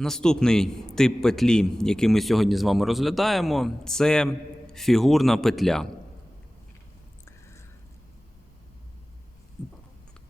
Наступний тип петлі, який ми сьогодні з вами розглядаємо, це фігурна петля.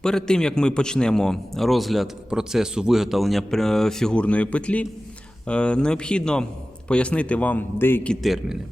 Перед тим як ми почнемо розгляд процесу виготовлення фігурної петлі, е, необхідно пояснити вам деякі терміни.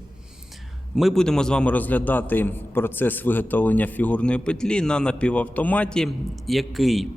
Ми будемо з вами розглядати процес виготовлення фігурної петлі на напівавтоматі, який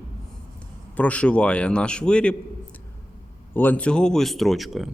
прошиває наш виріб ланцюговою строчкою.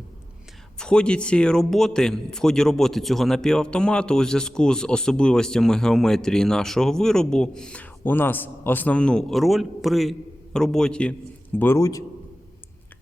В ході цієї роботи, в ході роботи цього напівавтомату, у зв'язку з особливостями геометрії нашого виробу, у нас основну роль при роботі беруть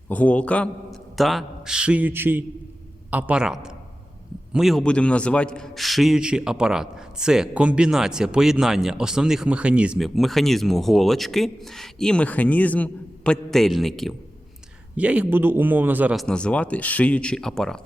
голка та шиючий апарат. Ми його будемо називати шиючий апарат. Це комбінація поєднання основних механізмів механізму голочки і механізм петельників. Я їх буду умовно зараз називати шиючий апарат.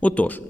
Отож,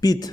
під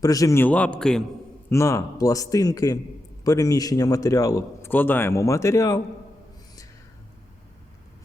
прижимні лапки на пластинки переміщення матеріалу вкладаємо матеріал,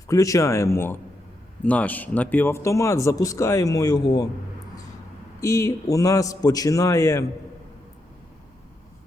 включаємо наш напівавтомат, запускаємо його, і у нас починає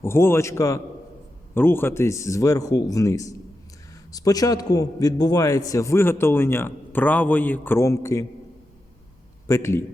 голочка рухатись зверху вниз. Спочатку відбувається виготовлення правої кромки петлі.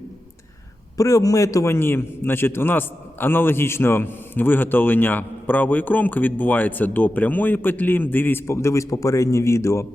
При обметуванні, значить, у нас аналогічно виготовлення правої кромки відбувається до прямої петлі. Дивись, дивись попереднє відео.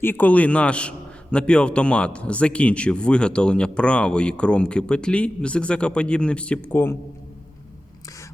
І коли наш напівавтомат закінчив виготовлення правої кромки петлі з зигзагоподібним стіпком,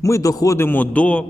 ми доходимо до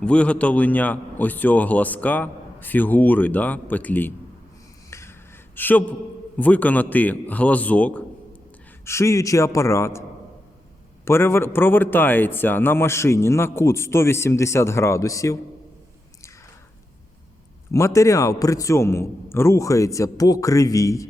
виготовлення ось цього глазка фігури да, петлі. Щоб виконати глазок, шиючий апарат провертається на машині на кут 180 градусів. Матеріал при цьому рухається по кривій,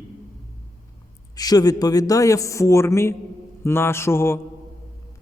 що відповідає формі нашого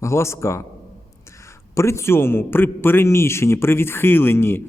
глазка. При цьому, при переміщенні, при відхиленні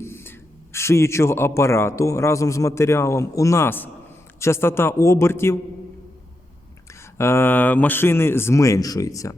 шиючого апарату разом з матеріалом, у нас частота обертів е, машини зменшується.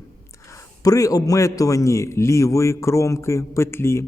При обметуванні лівої кромки петлі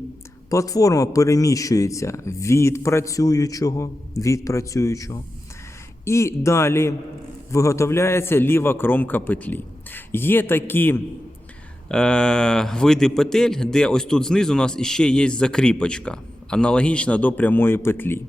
платформа переміщується від працюючого, від працюючого. І далі виготовляється ліва кромка петлі. Є такі е, види петель, де ось тут знизу у нас іще є закріпочка, аналогічна до прямої петлі.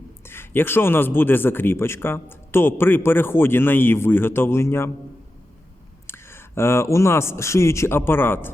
Якщо у нас буде закріпочка, то при переході на її виготовлення е, у нас шиючий апарат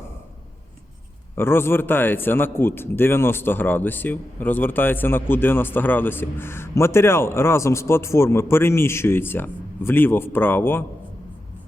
розвертається на кут 90 градусів. Розвертається на кут 90 градусів. Матеріал разом з платформи переміщується вліво-вправо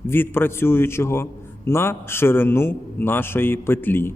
від працюючого на ширину нашої петлі.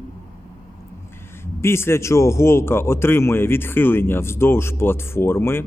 Після чого голка отримує відхилення вздовж платформи,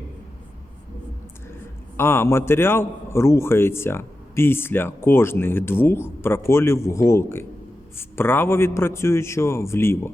а матеріал рухається після кожних двох проколів голки вправо від працюючого вліво.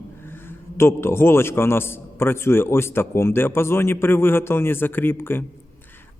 Тобто голочка у нас працює ось в такому діапазоні при виготовленні закріпки,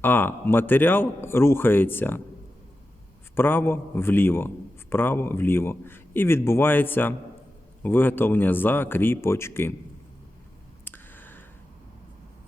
а матеріал рухається вправо вліво, вправо вліво. І відбувається виготовлення закріпочки.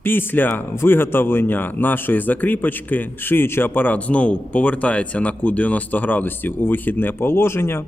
Після виготовлення нашої закріпочки шиючий апарат знову повертається на кут 90 градусів у вихідне положення.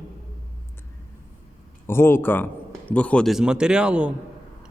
Голка виходить з матеріалу,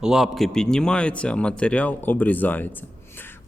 лапки піднімаються, матеріал обрізається.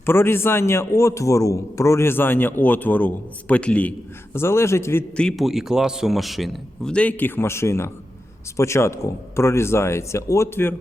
Прорізання отвору, прорізання отвору в петлі залежить від типу і класу машини. В деяких машинах спочатку прорізається отвір,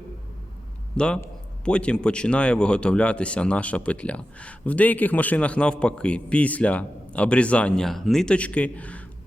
да, потім починає виготовлятися наша петля. В деяких машинах, навпаки, після обрізання ниточки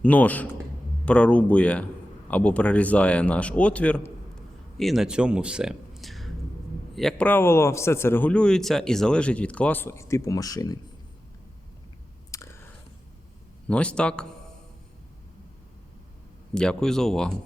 нож прорубує або прорізає наш отвір, і на цьому все. Як правило, все це регулюється і залежить від класу і типу машини. Ну ось так. Дякую за увагу.